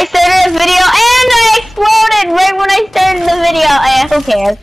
I started a video and I exploded right when I started the video. Eh, who cares?